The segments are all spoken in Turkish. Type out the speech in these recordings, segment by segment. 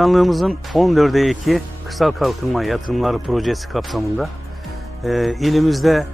Bakanlığımızın 14'e 2 kırsal kalkınma yatırımları projesi kapsamında e, ilimizde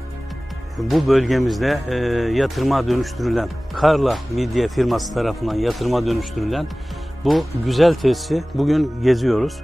bu bölgemizde e, yatırıma dönüştürülen Karla Midye firması tarafından yatırıma dönüştürülen bu güzel tesisi bugün geziyoruz.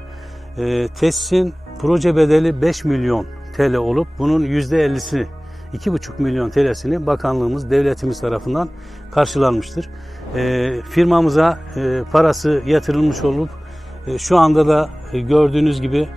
E, tesisin proje bedeli 5 milyon TL olup bunun %50'sini 2,5 milyon TL'sini bakanlığımız, devletimiz tarafından karşılanmıştır. E, firmamıza e, parası yatırılmış olup şu anda da e, gördüğünüz gibi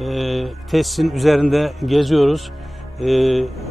e, tesisin üzerinde geziyoruz. E,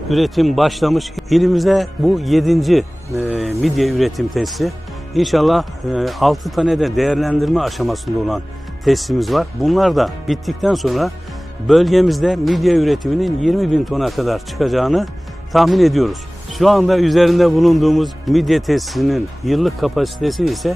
üretim başlamış. İlimizde bu 7. E, midye üretim tesisi. İnşallah e, 6 tane de değerlendirme aşamasında olan tesisimiz var. Bunlar da bittikten sonra bölgemizde midye üretiminin 20 bin tona kadar çıkacağını tahmin ediyoruz. Şu anda üzerinde bulunduğumuz midye tesisinin yıllık kapasitesi ise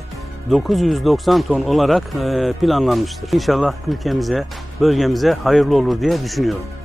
990 ton olarak e, planlanmıştır. İnşallah ülkemize, bölgemize hayırlı olur diye düşünüyorum.